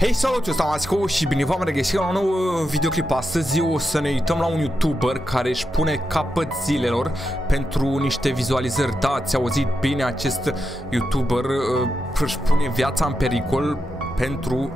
Hei, salut, eu sunt Amasco și bine v-am regăsit la un nou uh, videoclip. Astăzi o să ne uităm la un YouTuber care își pune capăt zilelor pentru niște vizualizări. Da, ați auzit bine, acest YouTuber uh, își pune viața în pericol pentru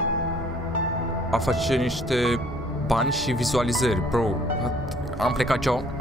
a face niște bani și vizualizări. Bro, am plecat eu.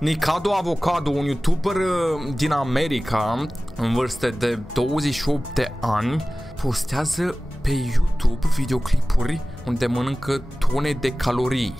Nicado Avocado, un YouTuber uh, din America, în vârstă de 28 de ani, postează pe YouTube videoclipuri unde mănâncă tone de calorii.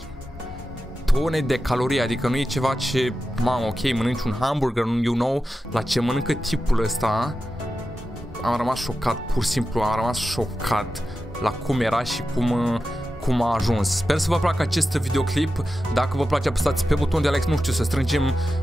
Tone de calorii, adică nu e ceva ce, mamă, ok, mănânci un hamburger, you know, la ce mănâncă tipul ăsta. Am rămas șocat, pur și simplu, am rămas șocat la cum era și cum uh, cum a ajuns. Sper să vă placă acest videoclip. Dacă vă place, apăsați pe butonul de like, nu știu, să strângem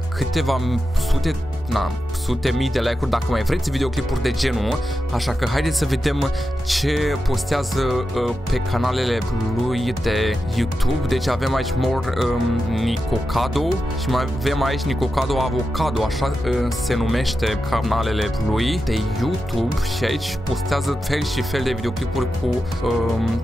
câteva sute, na, sute mii de like-uri dacă mai vreți videoclipuri de genul. Așa că haideți să vedem ce postează uh, pe canalele lui de YouTube. Deci avem aici More um, Nicocado și mai avem aici Nicocado Avocado, așa uh, se numește canalele lui de YouTube și aici postează fel și fel de videoclipuri cu um,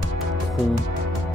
cu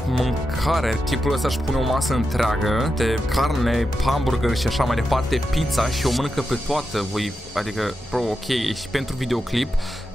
mâncare, tipul ăsta își pune o masă întreagă de carne, hamburger și așa mai departe, pizza și o mănâncă pe toată, voi, adică, bro, ok, e și pentru videoclip,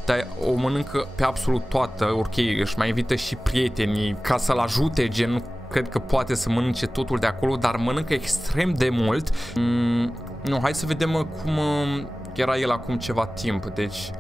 dar o mănâncă pe absolut toată, ok, își mai invită și prietenii ca să-l ajute, gen, cred că poate să mănânce totul de acolo, dar mănâncă extrem de mult. Mm, nu, hai să vedem cum uh, era el acum ceva timp, deci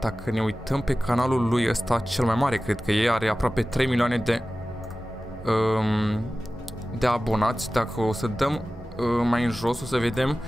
dacă ne uităm pe canalul lui ăsta cel mai mare, cred că e, are aproape 3 milioane de um, de abonați. Dacă o să dăm uh, mai în jos, o să vedem.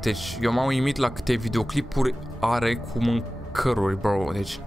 Deci, eu m-am uimit la câte videoclipuri are cu mâncăruri, bro. Deci,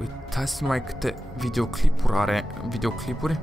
uitați mai câte videoclipuri are. Videoclipuri?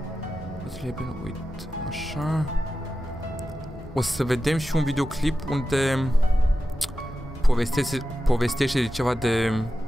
Uite, uit, așa. O să vedem și un videoclip unde povestește, povestește de ceva de Um,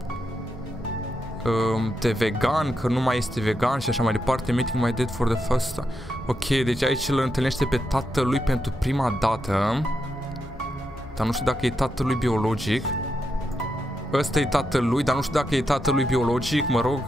de vegan, că nu mai este vegan și așa mai departe, meeting my dad for the first time. Ok, deci aici îl întâlnește pe tatălui pentru prima dată. Dar nu știu dacă e tatălui biologic. Ăsta e tatălui, dar nu știu dacă e tatălui biologic, mă rog,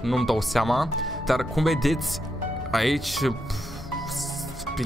nu-mi dau seama. Dar cum vedeți, aici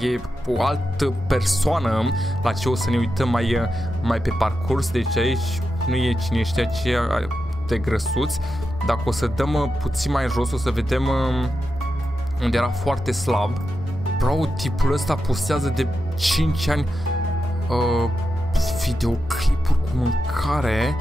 e o altă persoană la ce o să ne uităm mai, mai pe parcurs. Deci aici nu e cine știa ce de grăsuți. Dacă o să dăm uh, puțin mai jos, o să vedem uh, unde era foarte slab. Bro, tipul ăsta postează de 5 ani uh, videoclipuri cu mâncare.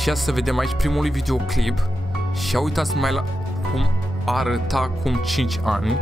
Și ia să vedem aici primul videoclip. Și ia uitați mai la cum arăta acum 5 ani.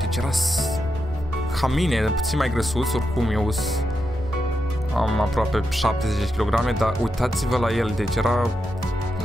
Deci era ca mine, puțin mai grăsuț, oricum eu sunt am aproape 70 kg, dar uitați-vă la el, deci era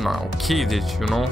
na, ok, deci, you know.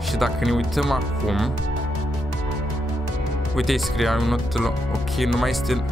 Și dacă ne uităm acum, uite, îi scrie, un ok, nu mai este,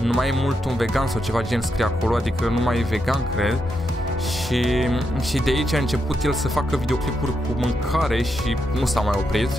nu mai e mult un vegan sau ceva gen scrie acolo, adică nu mai e vegan, cred. Și, și de aici a început el să facă videoclipuri cu mâncare și nu s-a mai oprit.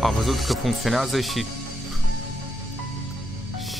A văzut că funcționează și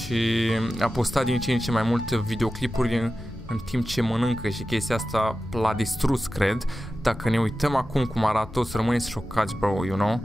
și a postat din ce în ce mai multe videoclipuri în, în timp ce mănâncă și chestia asta l-a distrus, cred. Dacă ne uităm acum cum arată, o să rămâneți șocați, bro, you know?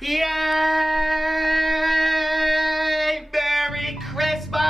Yay! Merry Christmas!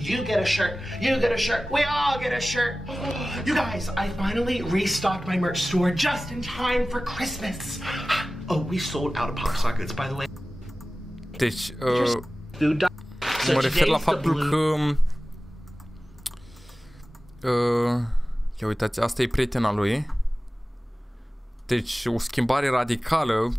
You get a shirt. You get a shirt. We all get a shirt. You guys, I finally restocked my merch store just in time for Christmas. Oh, we sold out of Pop Sockets, by the way. Deci, uh, Mă refer la faptul că... Uh, ia uitați, asta e prietena lui. Deci o schimbare radicală.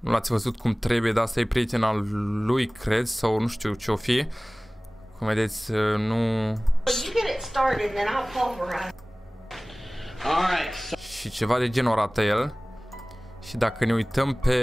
Nu l-ați văzut cum trebuie, dar asta e prietena lui, cred, sau nu știu ce o fi. Cum vedeți, uh, nu... Și ceva de genul arată el. Și dacă ne uităm pe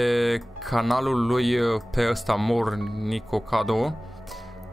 canalul lui, uh, pe ăsta, Mor Nicocado,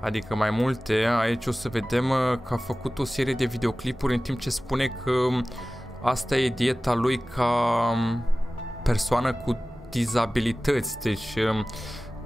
adică mai multe, aici o să vedem uh, că a făcut o serie de videoclipuri în timp ce spune că um, asta e dieta lui ca um, persoană cu dizabilități. Deci um,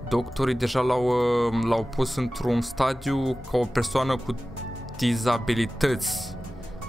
doctorii deja l-au, l-au pus într-un stadiu ca o persoană cu dizabilități.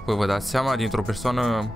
Păi vă dați seama, dintr-o persoană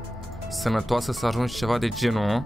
sănătoasă să ajungi ceva de genul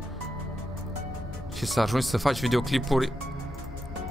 și să ajungi să faci videoclipuri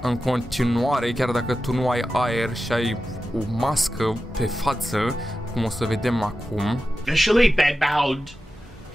în continuare, chiar dacă tu nu ai aer și ai o mască pe față, cum o să vedem acum. Officially bedbound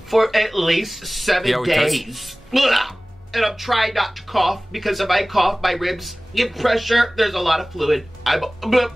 for at least seven Ia uitați. days. Ugh. And I'm trying not to cough because if I cough, my ribs get pressure. There's a lot of fluid. I'm uh,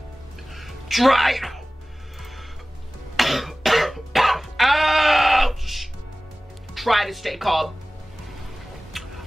trying. Ouch! Try to stay calm.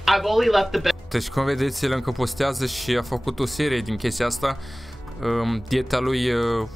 I've only left the bed. Deci, cum vedeți, el încă postează și a făcut o serie din chestia asta. Um, dieta lui uh,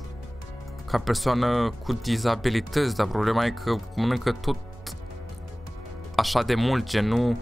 ca persoană cu dizabilități, dar problema e că mănâncă tot așa de mult, gen nu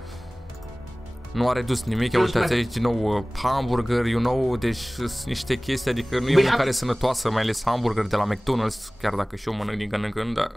nu a redus nimic, ia uitați aici din nou uh, hamburger, you know, deci sunt niște chestii, adică nu e We mâncare have- sănătoasă, mai ales hamburger de la McDonald's, chiar dacă și eu mănânc din când în când, dar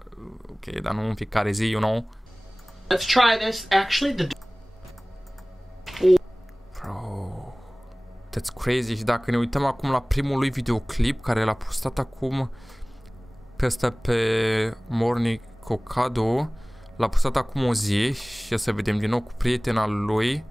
ok, dar nu în fiecare zi, you know. Let's try this. Actually, the Bro, that's crazy și dacă ne uităm acum la primul lui videoclip care l-a postat acum pe ăsta pe Morning Cocado l-a postat acum o zi și o să vedem din nou cu prietena lui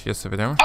și o să vedem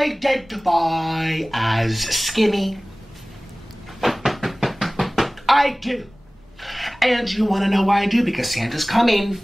I identify as skinny. I do. And you want to know why I do? Because Santa's coming.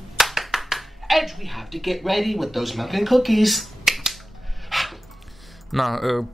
And we have to get ready with those milk and cookies. Na, uh,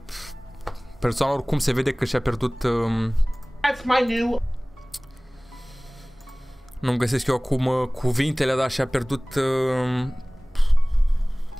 persoana oricum se vede că și-a pierdut um, That's my new nu-mi găsesc eu acum uh, cuvintele, dar și-a pierdut uh,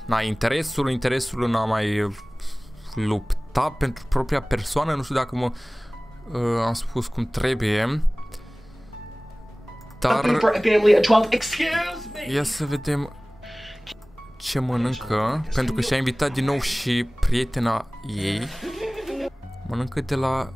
na, interesul, interesul în a mai uh, lupta pentru propria persoană, nu știu dacă mă uh, am spus cum trebuie, dar something for a family of 12. Excuse me. ia să vedem ce mănâncă, pentru că și-a invitat din nou și prietena ei, mănâncă de la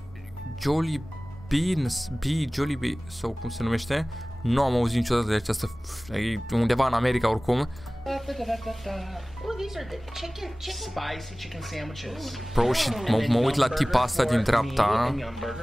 Jolly Beans, B, Jolly Bee, sau cum se numește, nu am auzit niciodată de această, f- e undeva în America oricum, Oh, these are the chicken chicken. Spicy chicken sandwiches. Pro și mă, mă uit la tipa asta din dreapta,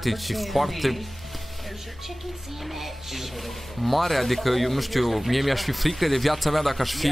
deci e foarte There's your chicken sandwich. mare, adică eu nu știu, mie mi-aș fi frică de viața mea dacă aș fi,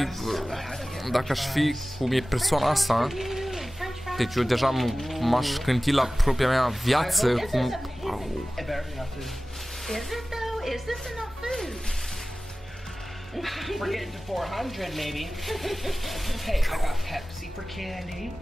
dacă aș fi cum e persoana asta, deci eu deja m- m-aș cânti la propria mea viață, cum, It better be enough food. Is it though? Is this enough food? We're getting to 400 maybe. hey, I got Pepsi for candy.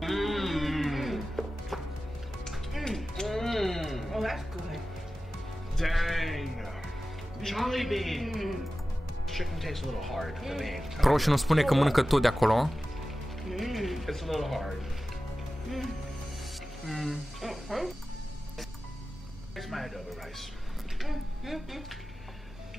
Mmm. Mmm. Oh, that's good. Dang. Jollibee. Chicken tastes a little hard to me. Pro și nu spune că mănâncă tot de acolo, It's a little hard. Mm. Here's my adobo rice.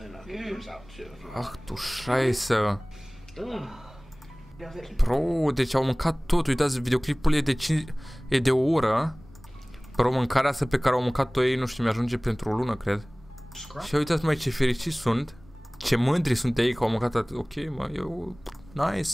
And I'll get yours out too. ah, tu șaisă, Now this Pro, deci au mâncat tot, uitați, videoclipul e de, 5, e de o oră, Pro, mâncarea asta pe care au mâncat-o ei, nu știu, mi-ajunge pentru o lună, cred. Și uitați mai ce fericiți sunt, ce mândri sunt ei că au mâncat atât. Ok, mă, eu... Nice.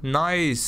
Nice.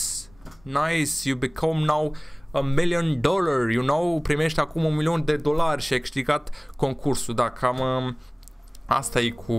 Nice. You become now a million dollar, you know? Primești acum un milion de dolari și ai câștigat concursul. Da, cam... um, Asta e cu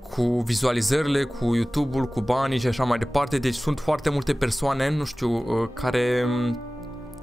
cu vizualizările, cu YouTube-ul, cu banii și așa mai departe. Deci sunt foarte multe persoane, nu știu, uh, care um,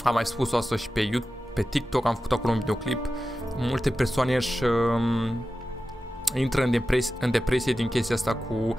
am mai spus asta și pe YouTube, pe TikTok, am făcut acolo un videoclip. Multe persoane își um, intră în, depres- în depresie din chestia asta cu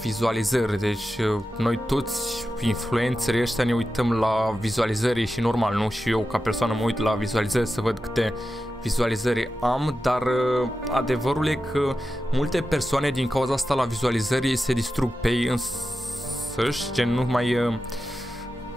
vizualizări. Deci uh, noi toți influențării ăștia ne uităm la vizualizări și normal, nu? Și eu ca persoană mă uit la vizualizări să văd câte vizualizări am, dar uh, adevărul e că multe persoane din cauza asta la vizualizări se distrug pe ei însăși, gen nu mai uh,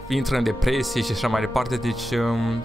intră în depresie și așa mai departe, deci um,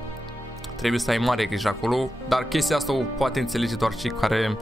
trebuie să ai mare grijă acolo, dar chestia asta o poate înțelege doar cei care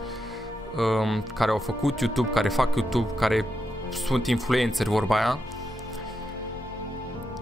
um, care au făcut YouTube, care fac YouTube, care sunt influenceri, vorba aia.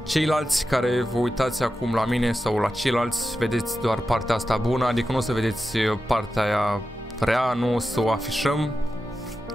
Ceilalți care vă uitați acum la mine sau la ceilalți, vedeți doar partea asta bună, adică nu o să vedeți uh, partea aia rea, nu o să o afișăm,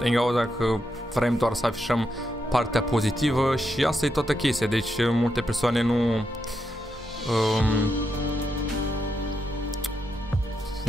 din cauza că vrem doar să afișăm partea pozitivă și asta e toată chestia, deci uh, multe persoane nu um,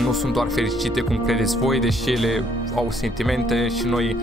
nu sunt doar fericite cum credeți voi, deși ele au sentimente și noi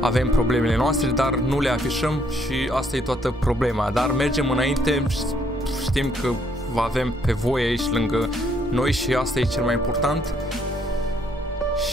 avem problemele noastre, dar nu le afișăm și asta e toată problema. Dar mergem înainte, știm că vă avem pe voi aici lângă noi și asta e cel mai important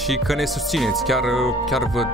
și că ne susțineți. Chiar, chiar văd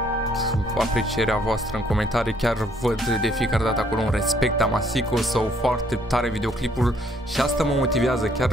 aprecierea voastră în comentarii, chiar văd de fiecare dată acolo un respect amasico sau foarte tare videoclipul și asta mă motivează, chiar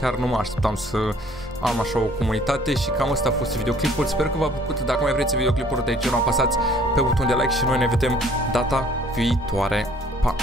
chiar nu mă așteptam să am așa o comunitate și cam asta a fost videoclipul. Sper că v-a plăcut. Dacă mai vreți videoclipuri de genul, apăsați pe butonul de like și noi ne vedem data viitoare. Pa!